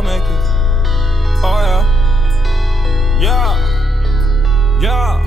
all make it. Oh yeah. Yeah. Yeah.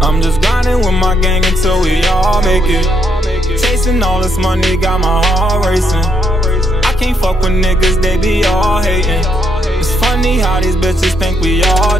I'm just grinding with my gang until we all make it. Chasing all this money got my heart racing. I can't fuck with niggas, they be all hating. It's funny how these bitches think we all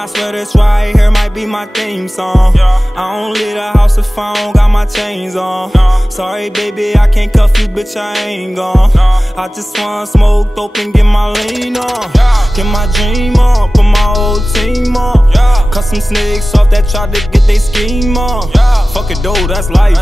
I swear this right here might be my theme song. I don't leave the house if I don't got my chains on. Sorry, baby, I can't cuff you, bitch, I ain't gone. I just wanna smoke dope and get my lean on. Get my dream on, put my whole team on. Cut some snakes off that tried to get they scheme on. Fuck it, though, that's life.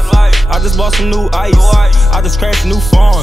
I just bought some new ice. I just crashed a new phone.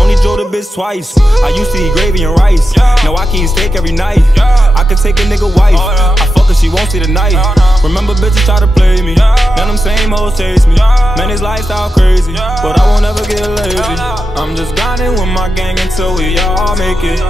Only drove the bitch twice. I used to eat gravy and rice. Now I can eat steak every night. I could take a nigga wife. I fuck her, she won't see the night. Remember bitches try to play me. Then them same hoes chase me. Man, this lifestyle crazy. But I won't ever get lazy. I'm just grinding with my gang until we all make it.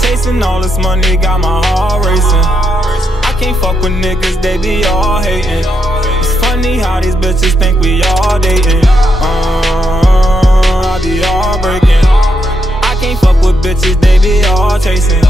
Chasing all this money, got my heart racing. I can't fuck with niggas, they be all hating. Funny how these bitches think we all dating. Uh, I be all breaking. I can't fuck with bitches, they be all chasing.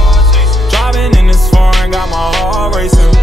Driving in this foreign, got my heart racing.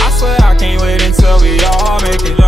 I swear I can't wait until we all make it.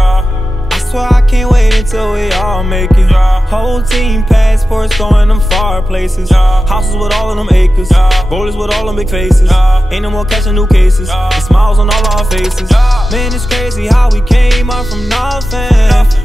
I swear I can't wait until we all make it. Whole team passports going them far places. Houses with all of them acres. Rollers with all them big faces. Ain't no more catching new cases. The smiles on all our faces. Man, it's crazy how we came up from nothing.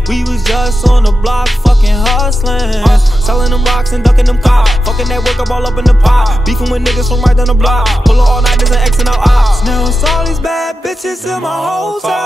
We was just on the block, fucking hustling. Selling them rocks and ducking them cops. Fucking that work up all up in the pot. Beefing with niggas from right down the block. Pulling all nighters and Xing out ops. Now it's all these bad bitches in my hotel.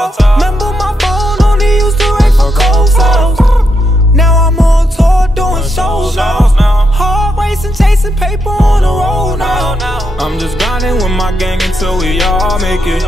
Paper on the road now. I'm just grinding with my gang until we all make it.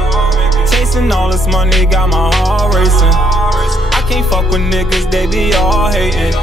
Chasing all this money, got my heart racing. I can't fuck with niggas, they be all hating.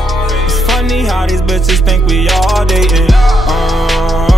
It's funny how these bitches think we all dating. Uh,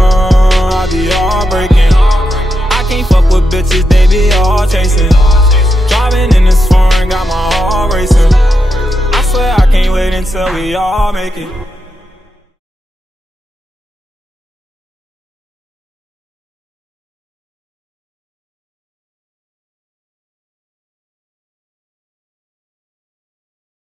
I be all breaking. I can't fuck with bitches, they be all chasing. Driving in this foreign, got my heart racing. I swear I can't wait until we all make it.